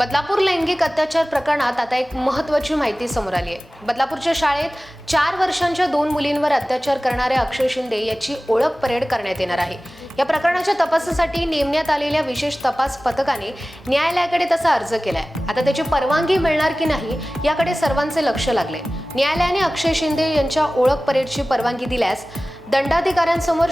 बदलापूर लैंगिक अत्याचार प्रकरणात आता एक महत्त्वाची माहिती समोर आली आहे. बदलापूरच्या शाळेत चार वर्षांच्या दोन मुलींवर अत्याचार करणाऱ्या अक्षय शिंदे याची ओळख परेड करण्यात येणार आहे. या प्रकरणाच्या तपासासाठी नेमण्यात आलेल्या विशेष तपास पथकाने न्यायालयाकडे तसा अर्ज केलाय. आता त्याची परवानगी मिळणार की नाही याकडे सर्वांचे लक्ष लागले. न्यायालयाने अक्षय शिंदे यांच्या ओळख परेडची परवानगी दिल्यास दंडाधिकाऱ्यांसमोर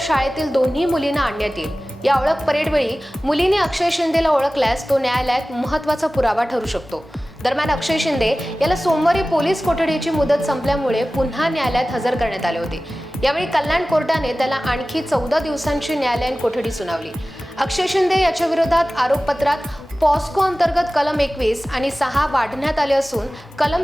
शाळेतील दोन्ही मुलींना आणण्यात येईल. या ओळख परेडवेळी मुलीने अक्षय शिंदेला ओळखल्यास तो न्यायालयात महत्त्वाचा पुरावा ठरू शकतो. दरम्यान अक्षय शिंदे याला सोमवारी पोलीस कोठडीची मुदत संपल्यामुळे पुन्हा न्यायालयात हजर करण्यात आले होते. यावेळी कल्याण कोर्टाने त्याला आणखी चौदा दिवसांची न्यायालयीन कोठडी सुनावली. अक्षय शिंदे याच्या विरोधात आरोपपत्रात पॉस्को अंतर्गत कलम एकवीस आणि सहा वाढण्यात आले असून कलम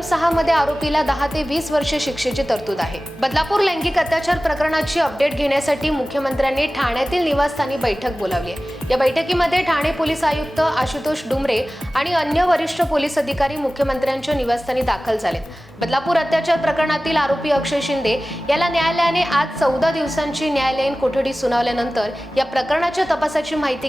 सहा मध्ये आरोपीला दहा ते वीस वर्षे शिक्षेची तरतूद आहे. बदलापूर लैंगिक अत्याचार प्रकरणाची अपडेट घेण्यासाठी मुख्यमंत्र्यांनी ठाण्यातील निवासस्थानी बैठक बोलावली आहे. या बैठकीमध्ये ठाणे पोलीस आयुक्त आशुतोष डुमरे आणि अन्य वरिष्ठ पोलीस अधिकारी मुख्यमंत्र्यांच्या निवासस्थानी दाखल झालेत. बदलापूर अत्याचार प्रकरणातील आरोपी अक्षय शिंदे याला न्यायालयाने आज चौदा दिवसांची न्यायालयीन कोठडी सुनावल्यानंतर या प्रकरणाच्या तपासाची माहिती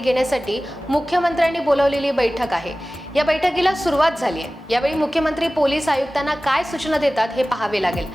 घेण्यासाठी मुख्यमंत्र्यांनी बोलावलेली बैठक आहे. या बैठकीला सुरुवात झाली आहे. यावेळी मुख्यमंत्री पोलीस आयुक्तांना काय सूचना देतात हे पाहावे लागेल.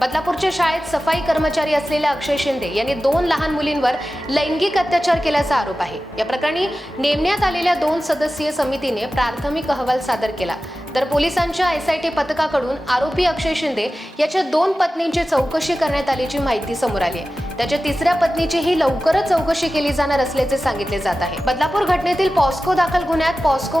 बदलापूरच्या शाळेत सफाई कर्मचारी असलेल्या अक्षय शिंदे यांनी दोन लहान मुलींवर लैंगिक अत्याचार केल्याचा आरोप आहे. या प्रकरणी नेमण्यात आलेल्या दोन सदस्यीय समितीने प्राथमिक अहवाल सादर केला. तर पोलिसांच्या एस आय टी पथकाकडून आरोपी अक्षय शिंदे याच्या दोन पत्नींची चौकशी करण्यात आल्याची माहिती समोर आली आहे. त्याच्या तिसऱ्या पत्नीचीही लवकरच चौकशी केली जाणार असल्याचे सांगितले जात आहे. बदलापूर घटनेतील पॉस्को दाखल गुन्ह्यात पॉस्को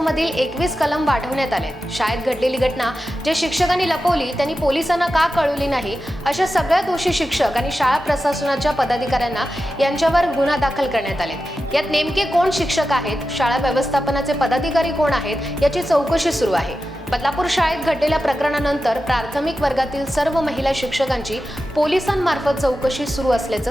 मधील एकवीस कलम वाढवण्यात आले. शाळेत घडलेली घटना जे शिक्षकांनी लपवली त्यांनी पोलिसांना का कळवली नाही अशा सगळ्या दोषी शिक्षक आणि शाळा प्रशासनाच्या पदाधिकाऱ्यांना यांच्यावर गुन्हा दाखल करण्यात आले. यात नेमके कोण शिक्षक आहेत शाळा व्यवस्थापनाचे पदाधिकारी कोण आहेत याची चौकशी सुरू आहे. बदलापूर शाळेत घडलेल्या प्रकरणानंतर प्राथमिक वर्गातील सर्व महिला शिक्षकांची पोलिसांमार्फत चौकशी सुरू असल्याचं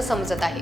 समजत आहे.